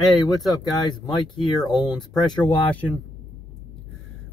Hey, what's up guys? Mike here, Oleyn's Pressure Washing.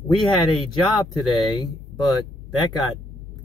We had a job today, but that got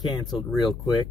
canceled real quick.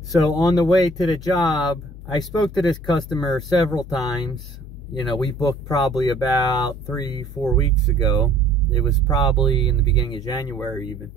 So on the way to the job, I spoke to this customer several times. You know, we booked probably about three, four weeks ago. It was probably in the beginning of January even.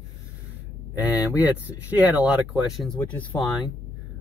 And we had, she had a lot of questions, which is fine.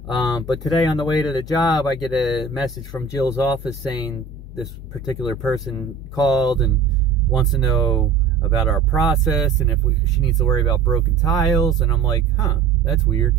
Um, but today on the way to the job, I get a message from Jill's office saying this particular person called and wants to know about our process and if we, she needs to worry about broken tiles. And I'm like, huh, that's weird.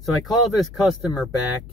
So I call this customer back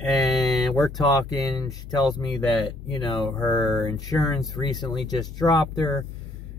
and we're talking. She tells me that, you know, her insurance recently just dropped her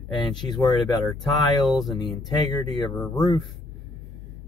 and she's worried about her tiles and the integrity of her roof.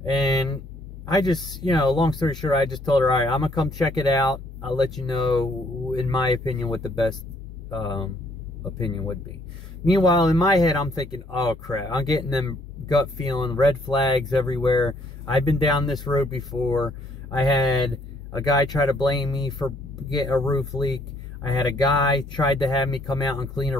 And I just, you know, long story short, I just told her, all right, I'm gonna come check it out. I'll let you know, in my opinion, what the best um, opinion would be. Meanwhile, in my head, I'm thinking, oh crap, I'm getting them gut feeling, red flags everywhere. I've been down this road before. I had a guy try to blame me for getting a roof leak. I had a guy tried to have me come out and clean a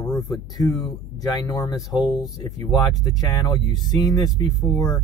roof with two ginormous holes. If you watch the channel, you've seen this before.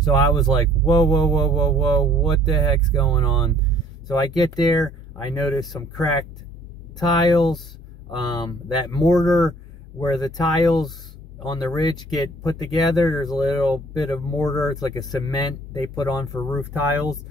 So I was like, whoa, whoa, whoa, whoa, whoa, what the heck's going on? So I get there, I noticed some cracked tiles, um, that mortar where the tiles on the ridge get put together, there's a little bit of mortar, it's like a cement they put on for roof tiles.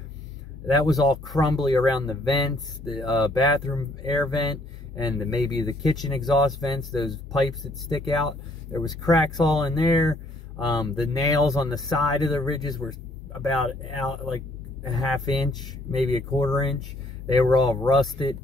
That was all crumbly around the vents, the uh, bathroom air vent, and the, maybe the kitchen exhaust vents, those pipes that stick out. There was cracks all in there. Um, the nails on the side of the ridges were about out like a half inch, maybe a quarter inch. They were all rusted,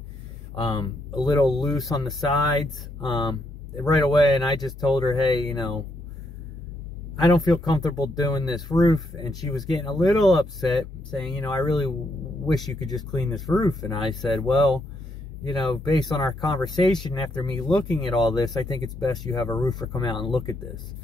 um, a little loose on the sides um, right away. And I just told her, hey, you know, I don't feel comfortable doing this roof. And she was getting a little upset, saying, you know, I really wish you could just clean this roof. And I said, well, you know, based on our conversation after me looking at all this, I think it's best you have a roofer come out and look at this.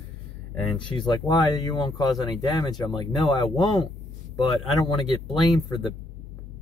And she's like, why? You won't cause any damage. I'm like, no, I won't. But I don't want to get blamed for the,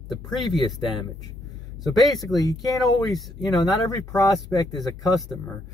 the previous damage. So basically, you can't always, you know, not every prospect is a customer.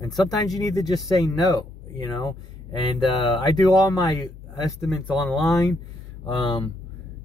And sometimes you need to just say no, you know. And uh, I do all my estimates online. Um,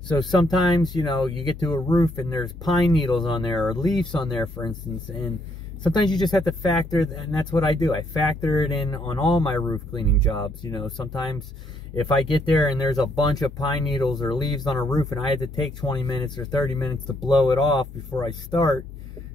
so sometimes, you know, you get to a roof and there's pine needles on there or leaves on there, for instance. And sometimes you just have to factor, and that's what I do. I factor it in on all my roof cleaning jobs. You know, sometimes if I get there and there's a bunch of pine needles or leaves on a roof and I had to take 20 minutes or 30 minutes to blow it off before I start,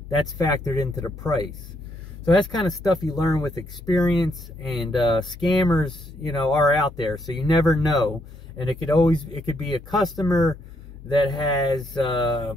that's factored into the price. So that's kind of stuff you learn with experience and uh, scammers, you know, are out there. So you never know. And it could always, it could be a customer that has, uh,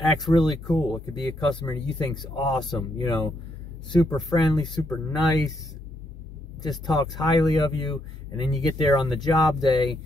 acts really cool. It could be a customer that you think's awesome, you know, super friendly, super nice, just talks highly of you, and then you get there on the job day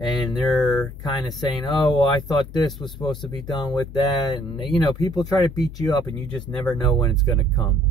and they're kind of saying, "Oh, well, I thought this was supposed to be done with that," and you know, people try to beat you up, and you just never know when it's going to come.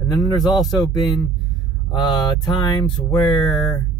And then there's also been uh, times where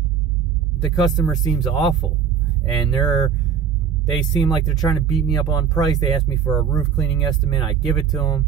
the customer seems awful, and they're they seem like they're trying to beat me up on price. They ask me for a roof cleaning estimate. I give it to them.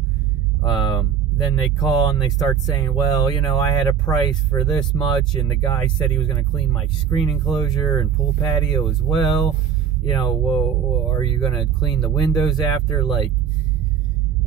Um, then they call and they start saying, well, you know, I had a price for this much, and the guy said he was going to clean my screen enclosure and pool patio as well. You know, well, are you going to clean the windows after? Like,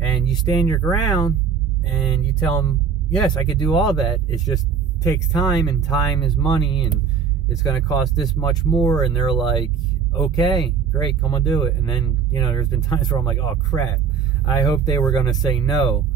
and you stand your ground and you tell them, yes, I could do all that. It just takes time, and time is money, and it's going to cost this much more. And they're like, okay, great, come on do it. And then, you know, there's been times where I'm like, oh crap, I hope they were going to say no.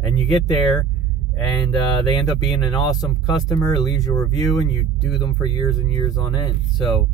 And you get there and uh, they end up being an awesome customer, leaves you a review, and you do them for years and years on end. So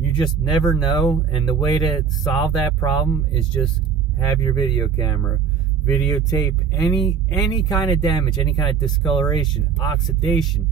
you just never know. And the way to solve that problem is just have your video camera videotape any any kind of damage any kind of discoloration oxidation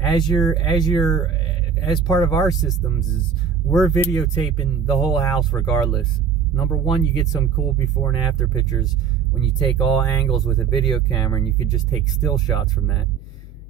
as your as your as part of our systems is we're videotaping the whole house regardless. Number one, you get some cool before and after pictures when you take all angles with a video camera and you could just take still shots from that.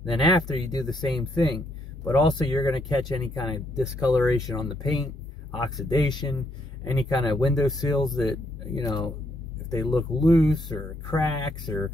Then after, you do the same thing. But also, you're going to catch any kind of discoloration on the paint, oxidation, any kind of window sills that, you know, if if they look loose or cracks or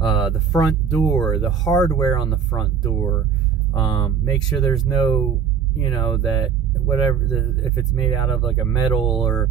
uh, the front door, the hardware on the front door. Um, make sure there's no, you know, that whatever, the, if it's made out of like a metal or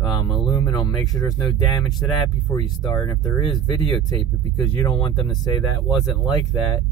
um, aluminum, make sure there's no damage to that before you start. And if there is, videotape it because you don't want them to say that wasn't like that.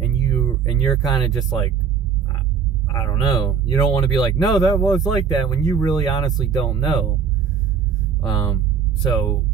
And you, and you're kind of just like, I don't know. You don't want to be like, no, that was like that when you really honestly don't know. Um, so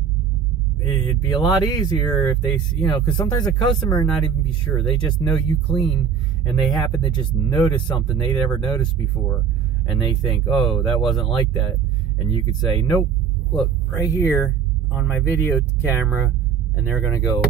it'd be a lot easier if they, you know, because sometimes a customer not even be sure. They just know you clean and they happen to just notice something they'd never noticed before. And they think, oh, that wasn't like that. And you could say, nope, look, right here on my video camera. And they're going to go,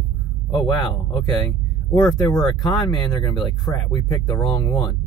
oh, wow, okay. Or if they were a con man, they're going to be like, crap, we picked the wrong one.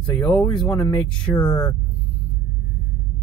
So you always want to make sure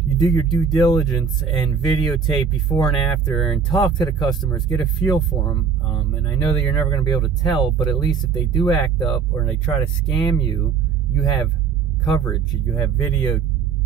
you do your due diligence and videotape before and after and talk to the customers, get a feel for them. Um, and I know that you're never going to be able to tell, but at least if they do act up or they try to scam you, you have coverage. You have video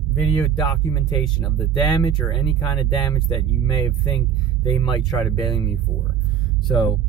video documentation of the damage or any kind of damage that you may have think they might try to blame you for. So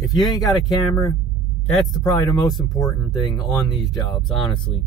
if you ain't got a camera, that's the, probably the most important thing on these jobs, honestly.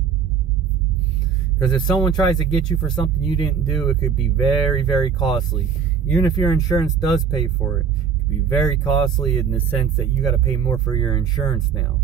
Because if someone tries to get you for something you didn't do, it could be very, very costly. Even if your insurance does pay for it, it could be very costly in the sense that you got to pay more for your insurance now.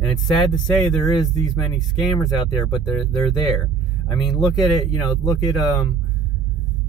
And it's sad to say there is these many scammers out there, but they're they're there. I mean, look at it. You know, look at um,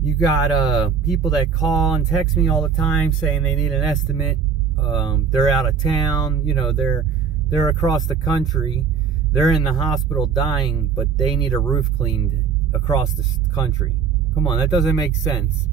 you got uh people that call and text me all the time saying they need an estimate. Um, they're out of town. You know, they're they're across the country they're in the hospital dying, but they need a roof cleaned across the country. Come on, that doesn't make sense.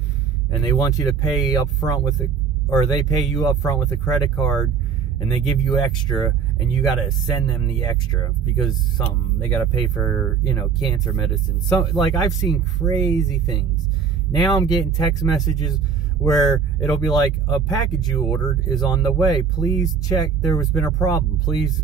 And they want you to pay up front with it, or they pay you up front with a credit card, and they give you extra, and you got to send them the extra because some they got to pay for you know cancer medicine. So like I've seen crazy things. Now I'm getting text messages where it'll be like a package you ordered is on the way. Please check. There has been a problem. Please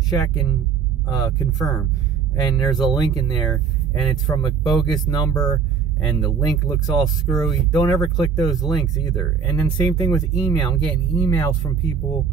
check and uh, confirm. And there's a link in there, and it's from a bogus number, and the link looks all screwy. Don't ever click those links either. And then same thing with email. I'm getting emails from people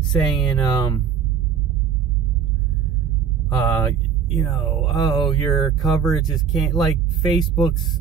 saying, um, uh, you know, oh, your coverage is can't like Facebook's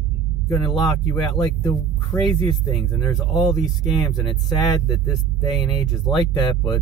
gonna lock you out, like the craziest things. And there's all these scams, and it's sad that this day and age is like that, but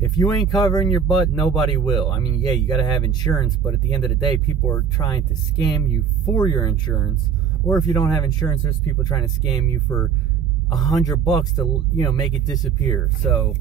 if you ain't covering your butt, nobody will. I mean, yeah, you got to have insurance, but at the end of the day, people are trying to scam you for your insurance. Or if you don't have insurance, there's people trying to scam you for a hundred bucks to, you know, make it disappear. So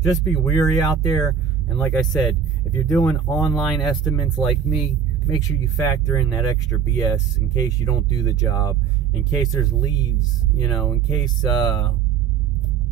just be weary out there. And like I said, if you're doing online estimates like me, make sure you factor in that extra BS in case you don't do the job, in case there's leaves, you know, in case uh,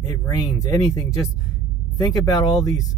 it rains, anything. Just think about all these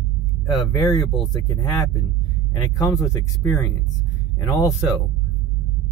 uh, variables that can happen, and it comes with experience. And also,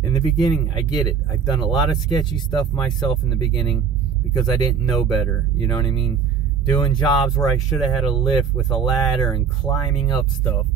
in the beginning, I get it. I've done a lot of sketchy stuff myself in the beginning because I didn't know better. You know what I mean? Doing jobs where I should have had a lift with a ladder and climbing up stuff,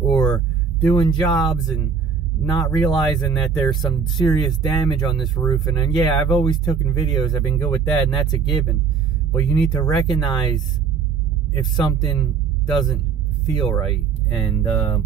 or doing jobs and not realizing that there's some serious damage on this roof. And then, yeah, I've always taken videos. I've been good with that, and that's a given. But you need to recognize if something doesn't feel right. And uh,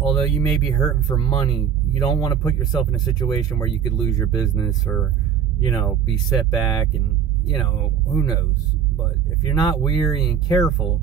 although you may be hurting for money, you don't want to put yourself in a situation where you could lose your business or, you know, be set back and, you know, who knows. But if you're not weary and careful,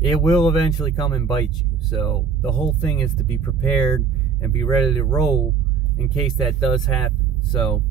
it will eventually come and bite you. So the whole thing is to be prepared and be ready to roll in case that does happen. So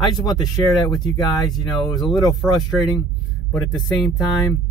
I just want to share that with you guys. You know, it was a little frustrating but at the same time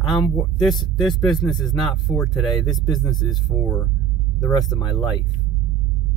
i'm this this business is not for today. This business is for the rest of my life.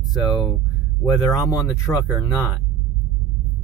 So whether i'm on the truck or not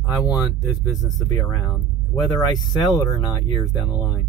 i want this business to be around. Whether i sell it or not years down the line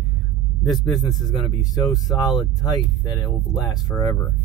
this business is going to be so solid tight that it will last forever.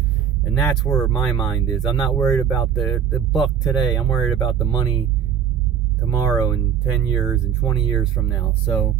And that's where my mind is. I'm not worried about the the buck today. I'm worried about the money tomorrow and 10 years and 20 years from now. So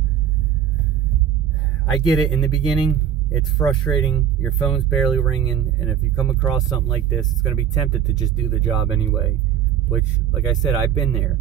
I get it in the beginning. It's frustrating. Your phone's barely ringing. And if you come across something like this, it's going to be tempted to just do the job anyway. Which, like I said, I've been there.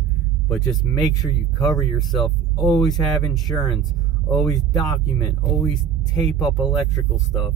but just make sure you cover yourself. Always have insurance. Always document. Always tape up electrical stuff.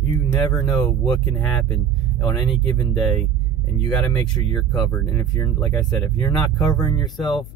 You never know what can happen on any given day, and you got to make sure you're covered. And if you're, like I said, if you're not covering yourself,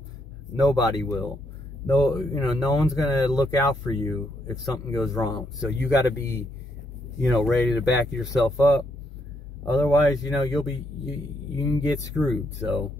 nobody will. No, you know, no one's gonna look out for you if something goes wrong. So you got to be, you know, ready to back yourself up. Otherwise, you know, you'll be you, you can get screwed. So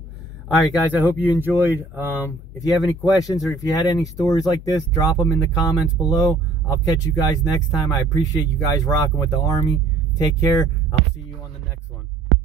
all right guys i hope you enjoyed um, if you have any questions or if you had any stories like this drop them in the comments below i'll catch you guys next time i appreciate you guys rocking with the army take care i'll see you on the next one